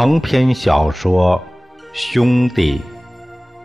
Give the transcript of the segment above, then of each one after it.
长篇小说《兄弟》，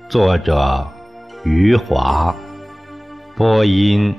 作者余华，播音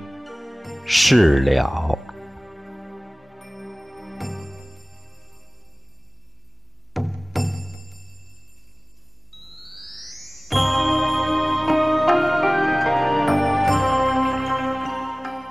释了。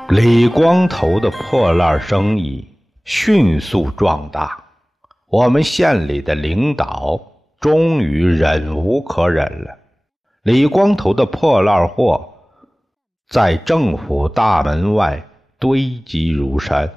李光头的破烂生意迅速壮大。我们县里的领导终于忍无可忍了。李光头的破烂货在政府大门外堆积如山。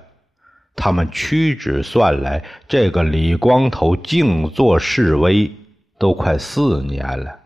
他们屈指算来，这个李光头静坐示威都快四年了，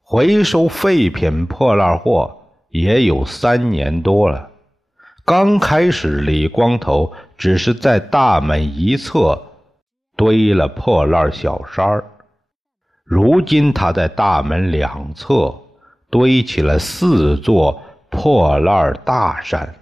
回收废品破烂货也有三年多了。刚开始，李光头只是在大门一侧。堆了破烂小山儿，如今他在大门两侧堆起了四座破烂大山，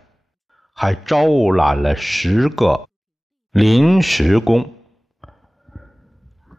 还招揽了十个临时工。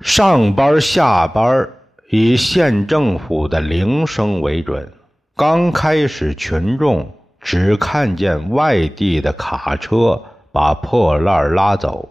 上班下班以县政府的铃声为准。刚开始，群众只看见外地的卡车把破烂拉走。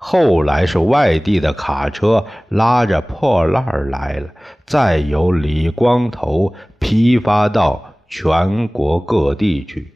后来是外地的卡车拉着破烂来了，再由李光头批发到全国各地去。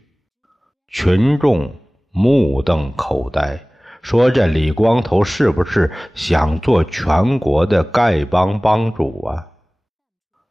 群众目瞪口呆，说：“这李光头是不是想做全国的丐帮帮主啊？”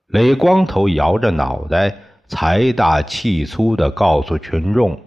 李光头摇着脑袋，财大气粗地告诉群众：“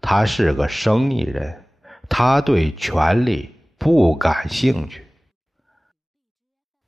他是个生意人。”他对权力不感兴趣，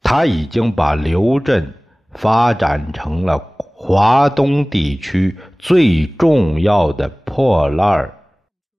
他已经把刘镇发展成了华东地区最重要的破烂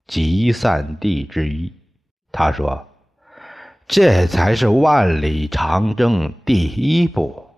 集散地之一。他说：“这才是万里长征第一步，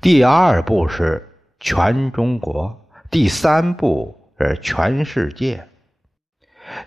第二步是全中国，第三步是全世界。”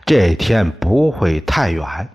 这天不会太远。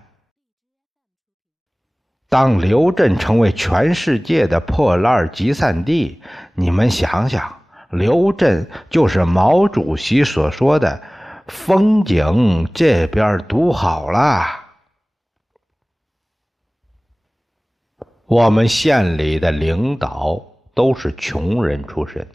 当刘镇成为全世界的破烂集散地，你们想想，刘镇就是毛主席所说的“风景这边独好啦”。我们县里的领导都是穷人出身，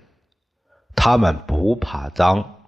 他们不怕脏。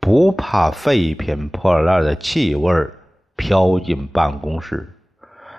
不怕废品破烂的气味飘进办公室，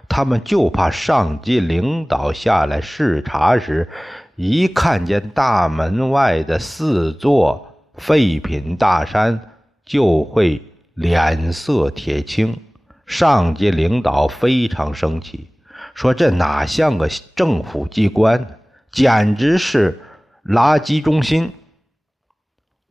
他们就怕上级领导下来视察时，一看见大门外的四座废品大山，就会脸色铁青。上级领导非常生气，说：“这哪像个政府机关，简直是垃圾中心。”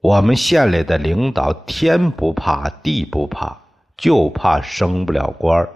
我们县里的领导天不怕地不怕，就怕升不了官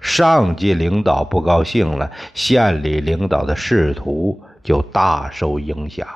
上级领导不高兴了，县里领导的仕途就大受影响。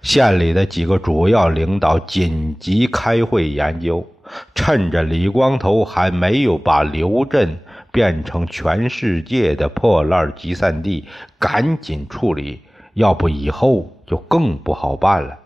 县里的几个主要领导紧急开会研究，趁着李光头还没有把刘镇变成全世界的破烂集散地，赶紧处理，要不以后就更不好办了。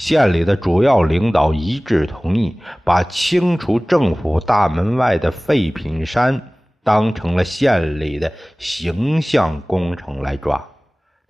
县里的主要领导一致同意，把清除政府大门外的废品山当成了县里的形象工程来抓。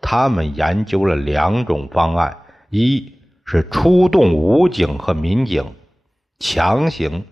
他们研究了两种方案：一是出动武警和民警，强行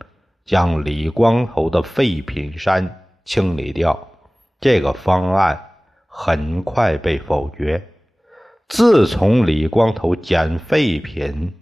将李光头的废品山清理掉；这个方案很快被否决。自从李光头捡废品、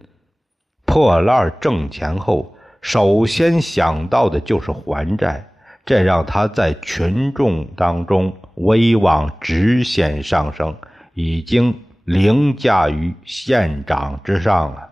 破烂挣钱后，首先想到的就是还债，这让他在群众当中威望直线上升，已经凌驾于县长之上了。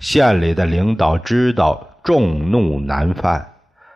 县里的领导知道众怒难犯，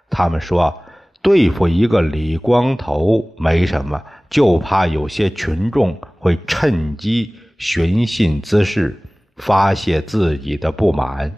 他们说对付一个李光头没什么。就怕有些群众会趁机寻衅滋事，发泄自己的不满。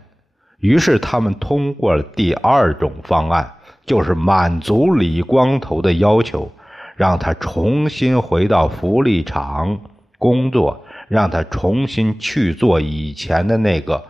于是他们通过了第二种方案，就是满足李光头的要求，让他重新回到福利厂工作，让他重新去做以前的那个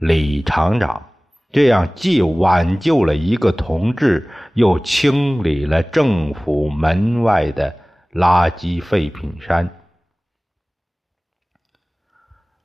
李厂长。这样既挽救了一个同志，又清理了政府门外的垃圾废品山。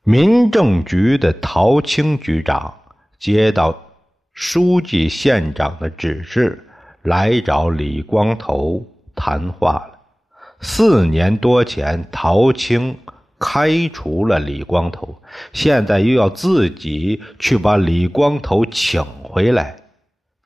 民政局的陶青局长接到书记、县长的指示，来找李光头谈话了。四年多前，陶青。开除了李光头，现在又要自己去把李光头请回来。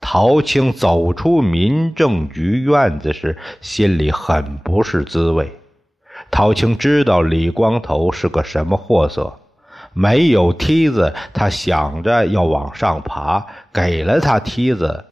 陶青走出民政局院子时，心里很不是滋味。陶青知道李光头是个什么货色，没有梯子，他想着要往上爬；给了他梯子，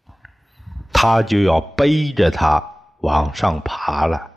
他就要背着他往上爬了。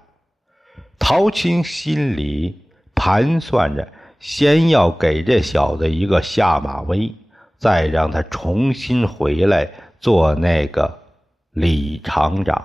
陶青心里。盘算着，先要给这小子一个下马威，再让他重新回来做那个李厂长。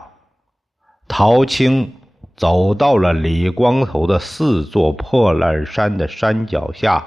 陶青走到了李光头的四座破烂山的山脚下，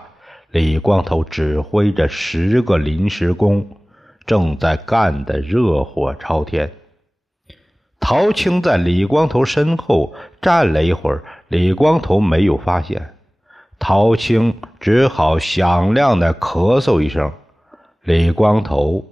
李光头指挥着十个临时工，正在干得热火朝天。陶青在李光头身后站了一会儿，李光头没有发现。陶青只好响亮的咳嗽一声。李光头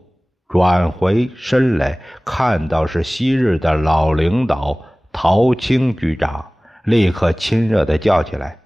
转回身来，看到是昔日的老领导陶青局长，立刻亲热的叫起来：“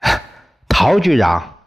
陶局长，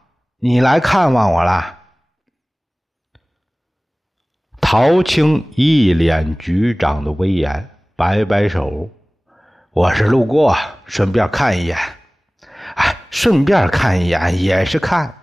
你来看望我了。”陶青一脸局长的威严，摆摆手：“我是路过，顺便看一眼。”哎顺便看一眼也是看。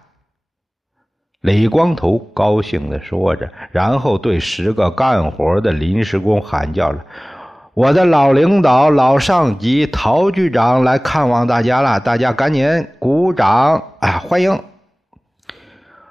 李光头高兴的说着，然后对十个干活的临时工喊叫了：“我的老领导、老上级陶局长来看望大家了，大家赶紧鼓掌啊，欢迎！”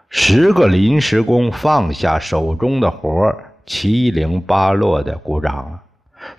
十个临时工放下手中的活儿七零八落的鼓掌了。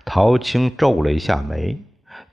陶青皱了一下眉，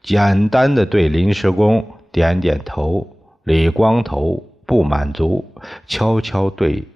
简单的对临时工。点点头，李光头不满足，悄悄对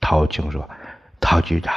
陶青说：“陶局长，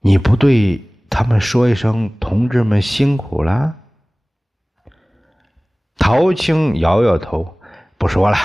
你不对他们说一声，同志们辛苦了。”陶青摇摇头，不说了。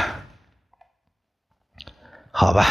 好吧，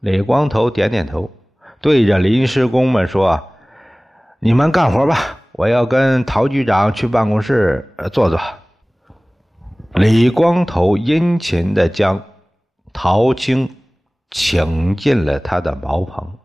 李光头点点头，对着临时工们说：“你们干活吧，我要跟陶局长去办公室坐坐。”李光头殷勤的将陶青请进了他的茅棚，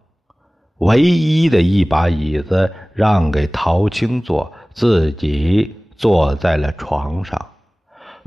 唯一的一把椅子让给陶青坐，自己坐在了床上。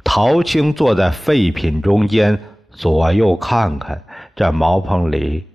陶青坐在废品中间，左右看看，这茅棚里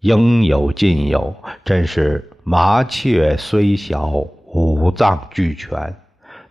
应有尽有，真是麻雀虽小，五脏俱全。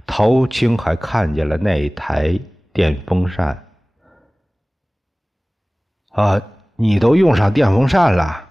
陶青还看见了那台电风扇。啊，你都用上电风扇了？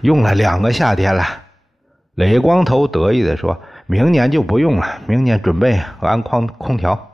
用了两个夏天了。雷光头得意的说：“明年就不用了，明年准备安空空调。”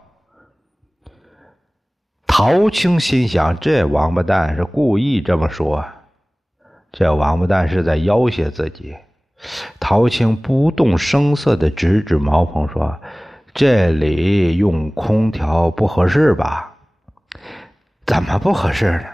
陶青心想：这王八蛋是故意这么说，这王八蛋是在要挟自己。陶青不动声色的指指茅棚说：“这里用空调不合适吧？怎么不合适呢？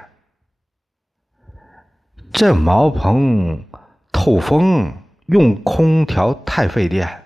这茅棚透风，用空调太费电，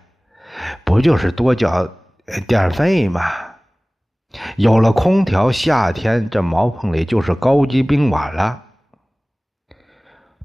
不就是多交电费吗？有了空调，夏天这茅棚里就是高级宾馆了。”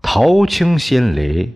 陶青心里。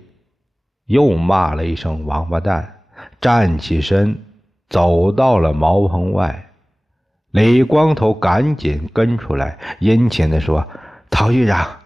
又骂了一声“王八蛋”，站起身，走到了茅棚外。李光头赶紧跟出来，殷勤的说：“陶局长，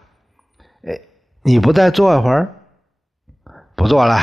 哎，你不再坐一会儿？不坐了。”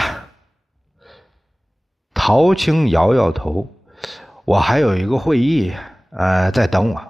陶青摇摇头：“我还有一个会议，呃，在等我。”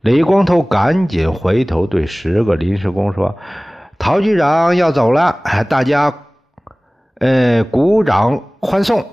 李光头赶紧回头对十个临时工说：“陶局长要走了，大家。”呃，鼓掌欢送。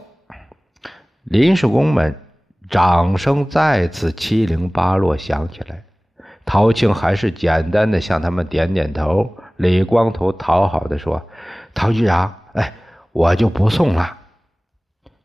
临时工们掌声再次七零八落响起来。陶青还是简单的向他们点点头。李光头讨好的说：“陶局长，哎，我就不送了。”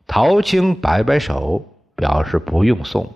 陶青摆摆手，表示不用送。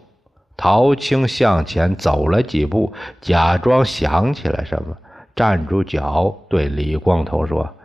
陶青向前走了几步，假装想起来什么，站住脚，对李光头说：“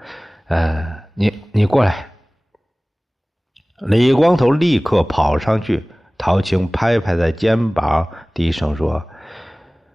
呃，你你过来。”李光头立刻跑上去，陶青拍拍他肩膀，低声说。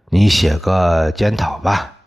你写个检讨吧，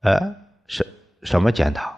呃，什什么检讨？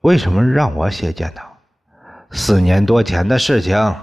为什么让我写检讨？四年多前的事情，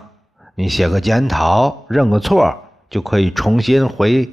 你写个检讨，认个错，就可以重新回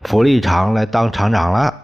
福利厂来当厂长了。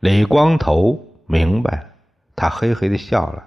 李光头明白，他嘿嘿的笑了，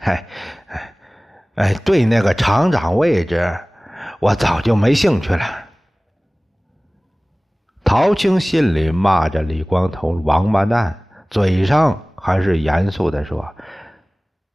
哎哎哎，对那个厂长位置，我早就没兴趣了。陶青心里骂着李光头王八蛋，嘴上还是严肃的说：“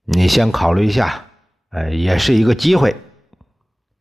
你先考虑一下，哎，也是一个机会。”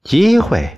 机会。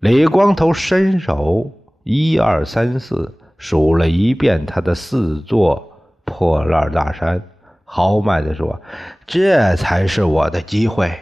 李光头伸手一二三四数了一遍他的四座破烂大山，豪迈的说：“这才是我的机会。”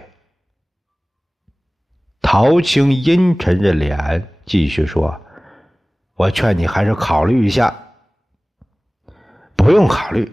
陶青阴沉着脸继续说。我劝你还是考虑一下。不用考虑，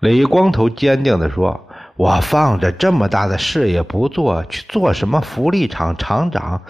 李光头坚定的说：“我放着这么大的事业不做，去做什么福利厂厂长？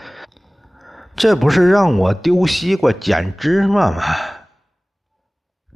这不是让我丢西瓜捡芝麻吗？”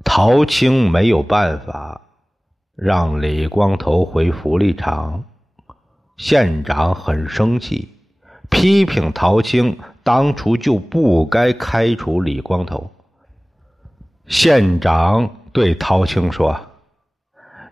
陶青没有办法让李光头回福利厂，县长很生气，批评陶青。当初就不该开除李光头。县长对陶青说：“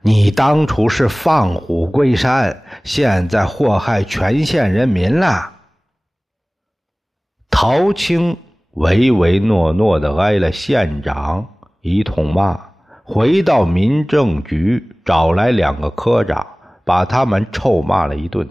你当初是放虎归山，现在祸害全县人民了。”陶青唯唯诺诺的挨了县长一通骂，回到民政局找来两个科长，把他们臭骂了一顿。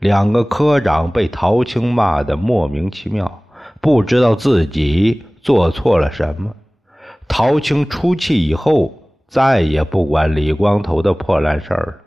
两个科长被陶青骂得莫名其妙，不知道自己做错了什么。陶青出气以后，再也不管李光头的破烂事儿。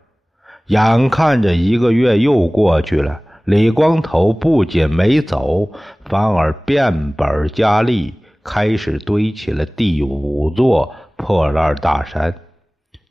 眼看着一个月又过去了，李光头不仅没走，反而变本加厉，开始堆起了第五座破烂大山。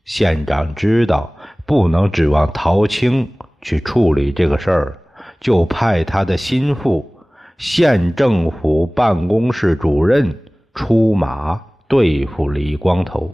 县长知道不能指望陶青。去处理这个事儿，就派他的心腹县政府办公室主任出马对付李光头。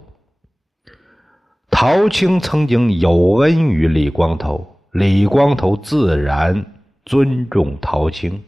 陶青曾经有恩于李光头，李光头自然尊重陶青。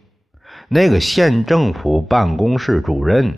那个县政府办公室主任，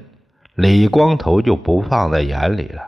李光头就不放在眼里了。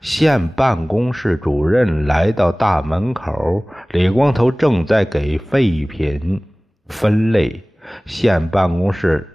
县办公室主任来到大门口，李光头正在给废品分类。县办公室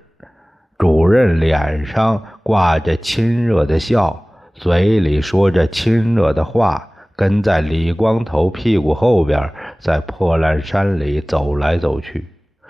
主任脸上挂着亲热的笑，嘴里说着亲热的话，跟在李光头屁股后边，在破烂山里走来走去。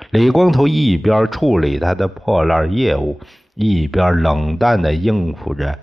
李光头一边处理他的破烂业务，一边冷淡地应付着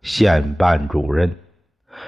县办主任。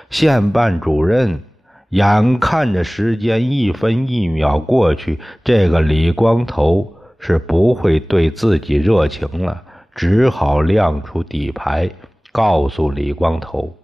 县办主任眼看着时间一分一秒过去，这个李光头是不会对自己热情了，只好亮出底牌，告诉李光头：“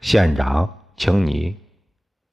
县长，请你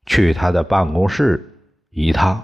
去他的办公室一趟。”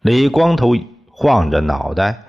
李光头晃着脑袋：“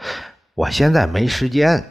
我现在没时间。”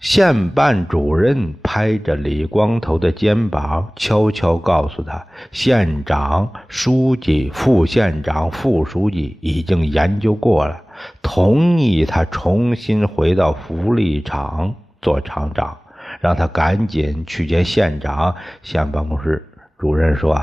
县办主任拍着李光头的肩膀，悄悄告诉他：“县长、书记、副县长、副书记已经研究过了，同意他重新回到福利厂做厂长，让他赶紧去见县长。”县办公室主任说：“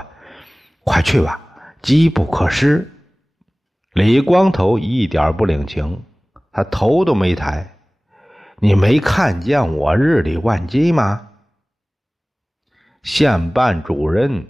快去吧，机不可失。”李光头一点不领情，他头都没抬。你没看见我日理万机吗？县办主任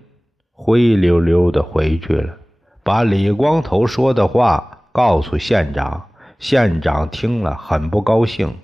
灰溜溜的回去了。把李光头说的话告诉县长。县长听了很不高兴，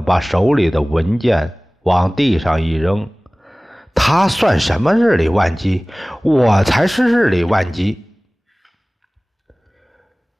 把手里的文件往地上一扔。他算什么日理万机？我才是日理万机！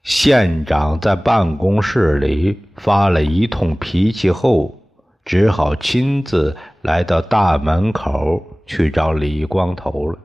县长在办公室里发了一通脾气后，只好亲自来到大门口去找李光头了。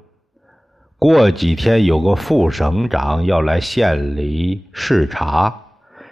过几天有个副省长要来县里视察，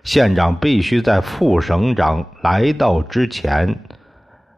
县长必须在副省长来到之前。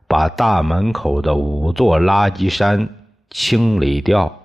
把大门口的五座垃圾山清理掉。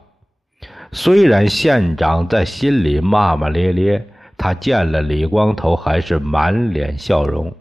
虽然县长在心里骂骂咧咧，他见了李光头还是满脸笑容。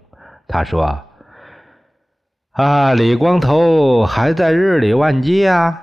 他说：“啊，李光头还在日理万机啊。”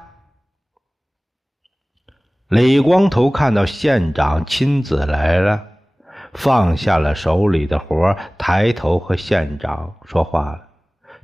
李光头看到县长亲自来了，放下了手里的活，抬头和县长说话了。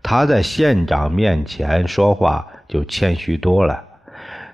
他在县长面前说话就谦虚多了。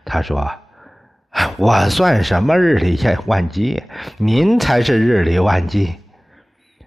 他说：“我算什么日理万机？您才是日理万机。”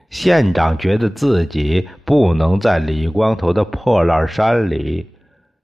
县长觉得自己不能在李光头的破烂山里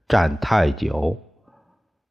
站太久，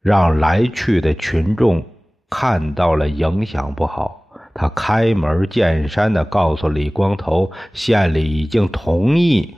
让来去的群众看到了影响不好。他开门见山的告诉李光头，县里已经同意。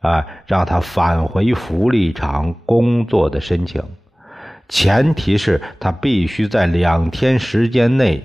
啊，让他返回福利厂工作的申请，前提是他必须在两天时间内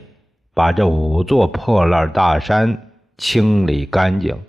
把这五座破烂大山清理干净。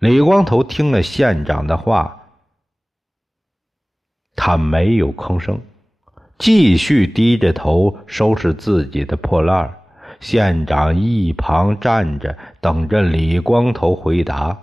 李光头听了县长的话，他没有吭声，继续低着头收拾自己的破烂。县长一旁站着，等着李光头回答。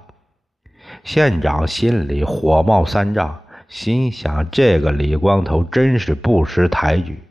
县长心里火冒三丈，心想：这个李光头真是不识抬举。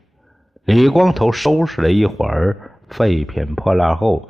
李光头收拾了一会儿废品破烂后，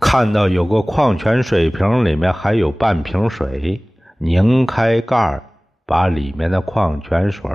看到有个矿泉水瓶，里面还有半瓶水，拧开盖把里面的矿泉水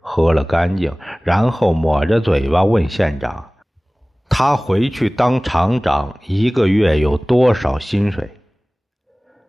喝了干净，然后抹着嘴巴问县长：“他回去当厂长，一个月有多少薪水？”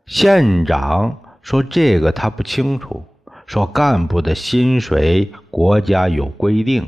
县长说：“这个他不清楚。说干部的薪水国家有规定。”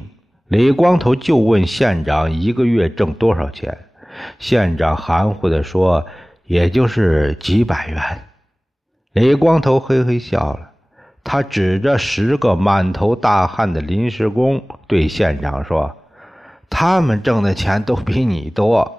李光头就问县长：“一个月挣多少钱？”县长含糊地说：“也就是几百元。”李光头嘿嘿笑了，他指着十个满头大汗的临时工对县长说：“他们挣的钱都比你多。”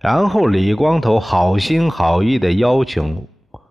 然后李光头好心好意的邀请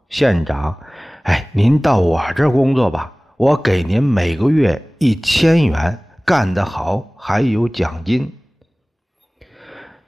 县长：“哎，您到我这工作吧，我给您每个月一千元，干得好还有奖金。”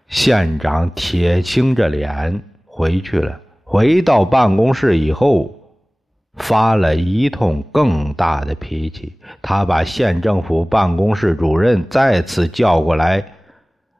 县长铁青着脸回去了。回到办公室以后，发了一通更大的脾气。他把县政府办公室主任再次叫过来。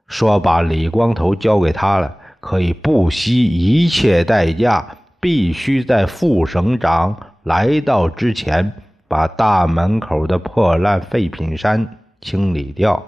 说把李光头交给他了，可以不惜一切代价，必须在副省长来到之前，把大门口的破烂废品山清理掉。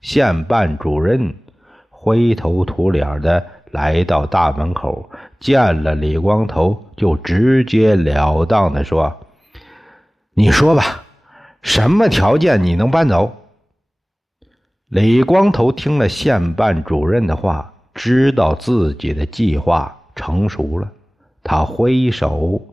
县办主任灰头土脸的来到大门口，见了李光头，就直截了当的说：“你说吧，什么条件你能搬走？”李光头听了县办主任的话，知道自己的计划成熟了。他挥手，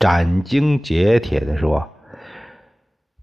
斩钉截铁的说：“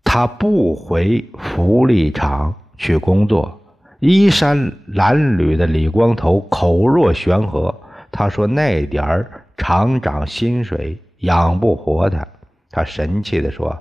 他不回福利厂去工作。”衣衫褴褛的李光头口若悬河，他说：“那点儿厂长薪水养不活他。”他神气地说：“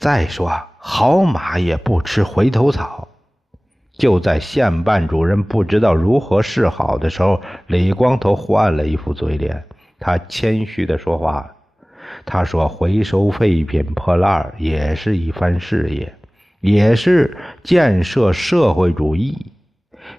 再说，好马也不吃回头草。”就在县办主任不知道如何是好的时候，李光头换了一副嘴脸。他谦虚的说话：“他说，回收废品破烂也是一番事业，也是建设社会主义，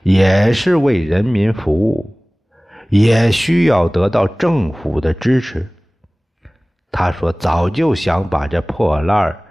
也是为人民服务，也需要得到政府的支持。”他说：“早就想把这破烂儿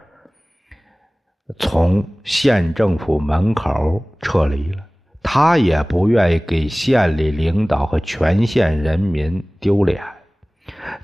从县政府门口撤离了，他也不愿意给县里领导和全县人民丢脸。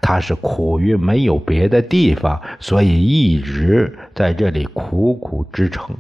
他是苦于没有别的地方，所以一直在这里苦苦支撑。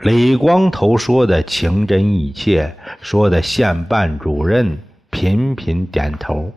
李光头说的情真意切，说的县办主任频频点头。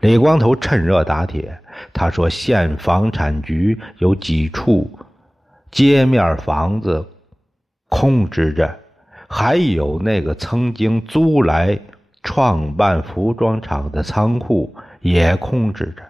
李光头趁热打铁，他说县房产局有几处街面房子空置着，还有那个曾经租来。创办服装厂的仓库也空置着，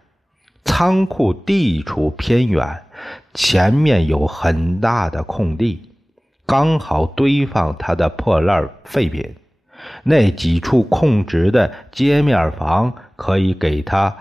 仓库地处偏远，前面有很大的空地，刚好堆放他的破烂废品。那几处空置的街面房可以给他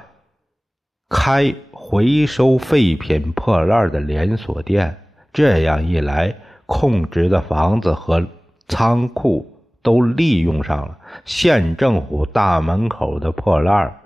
开回收废品破烂的连锁店。这样一来，空置的房子和仓库。都利用上了，县政府大门口的破烂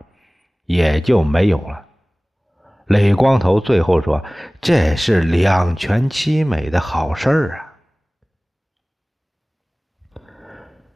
也就没有了。李光头最后说：“这是两全其美的好事儿啊！”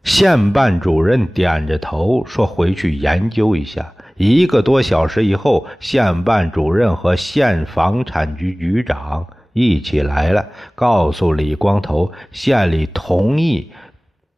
县办主任点着头说：“回去研究一下。”一个多小时以后，县办主任和县房产局局长一起来了，告诉李光头，县里同意。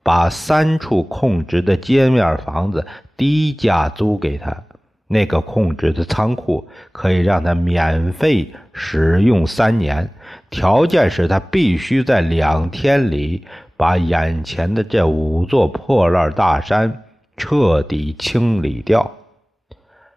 把三处空置的街面房子低价租给他，那个空置的仓库可以让他免费使用三年，条件是他必须在两天里把眼前的这五座破烂大山彻底清理掉。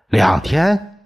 两天，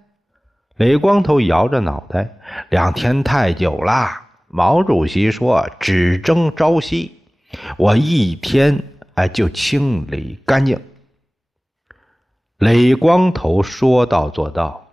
李光头摇着脑袋，两天太久了。毛主席说：“只争朝夕。”我一天哎就清理干净。李光头说到做到，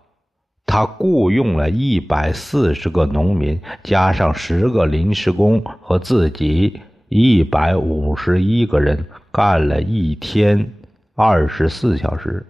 他雇佣了一百四十个农民，加上十个临时工和自己一百五十一个人，干了一天二十四小时，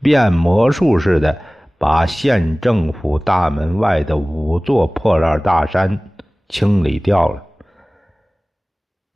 变魔术似的把县政府大门外的五座破烂大山清理掉了。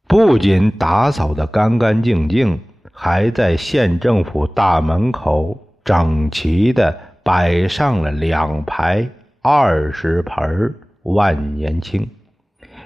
不仅打扫得干干净净，还在县政府大门口整齐地摆上了两排二十盆万年青。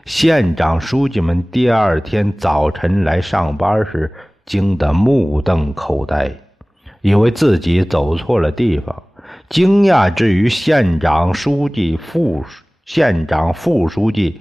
县长、书记们第二天早晨来上班时，惊得目瞪口呆，以为自己走错了地方。惊讶之余，县长、书记、副县长、副书记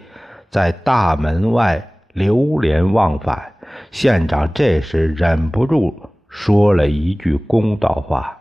在大门外。流连忘返，县长这时忍不住说了一句公道话：“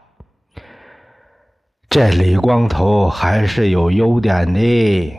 这李光头还是有优点的。”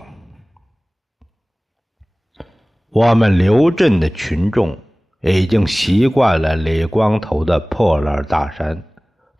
我们刘镇的群众已经习惯了李光头的破烂大山，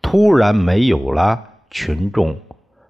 突然没有了，群众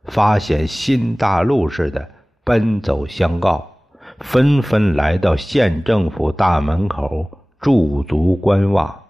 发现新大陆似的奔走相告。纷纷来到县政府大门口驻足观望，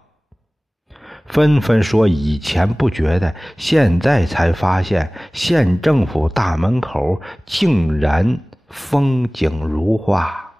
纷纷说：“以前不觉得，现在才发现，县政府大门口竟然风景如画。”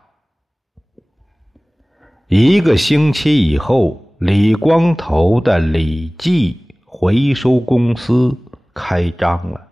一个星期以后，李光头的李记回收公司开张了。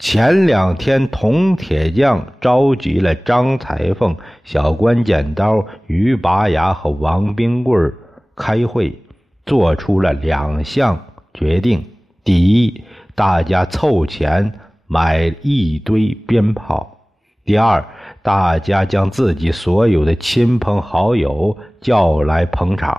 前两天，铜铁匠召集了张裁缝、小关剪刀、于拔牙和王冰棍开会，做出了两项决定：第一，大家凑钱买一堆鞭炮；第二，大家将自己所有的亲朋好友叫来捧场。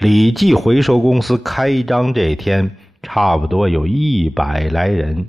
李记回收公司开张这天，差不多有一百来人。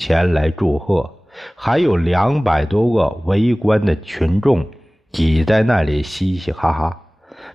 前来祝贺，还有两百多个围观的群众挤在那里嘻嘻哈哈，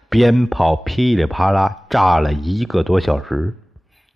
鞭炮噼里啪啦炸了一个多小时，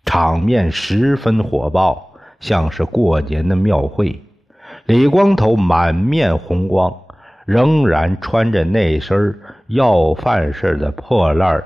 场面十分火爆，像是过年的庙会。李光头满面红光，仍然穿着那身要饭似的破烂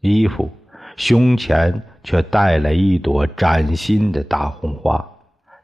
衣服，胸前却戴了一朵崭新的大红花。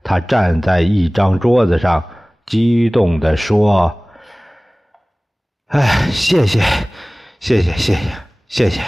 他站在一张桌子上，激动地说：“哎，谢谢，谢谢，谢谢，谢谢，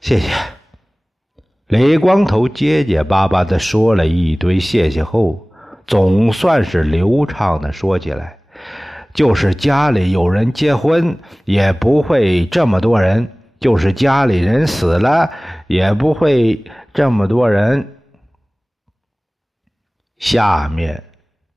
谢谢。李光头结结巴巴的说了一堆谢谢后，总算是流畅的说起来：“就是家里有人结婚，也不会这么多人；就是家里人死了，也不会这么多人。”下面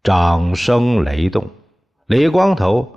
掌声雷动，李光头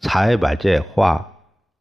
才把这话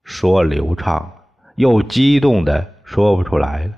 说流畅，又激动的。说不出来了，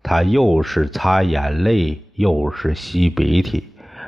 他又是擦眼泪，又是吸鼻涕，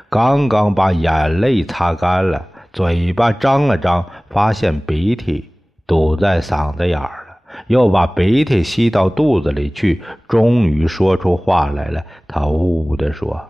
刚刚把眼泪擦干了，嘴巴张了张，发现鼻涕堵在嗓子眼儿了，又把鼻涕吸到肚子里去，终于说出话来了。他呜呜地说：“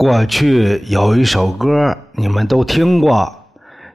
过去有一首歌，你们都听过，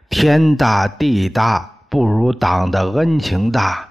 天大地大，不如党的恩情大。”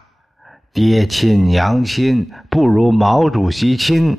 爹亲娘亲不如毛主席亲，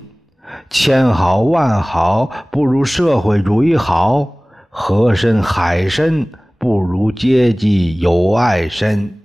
千好万好不如社会主义好，河深海深不如阶级友爱深。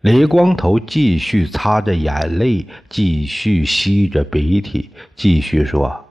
李光头继续擦着眼泪，继续吸着鼻涕，继续说：“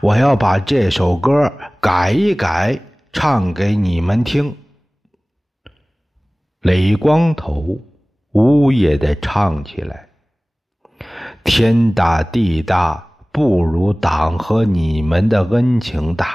我要把这首歌改一改，唱给你们听。”李光头。呜咽的唱起来：“天大地大，不如党和你们的恩情大；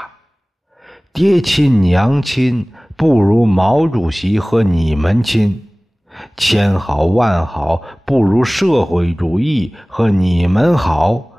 爹亲娘亲，不如毛主席和你们亲；千好万好，不如社会主义和你们好；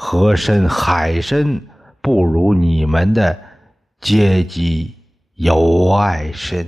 河深海深，不如你们的阶级友爱深。”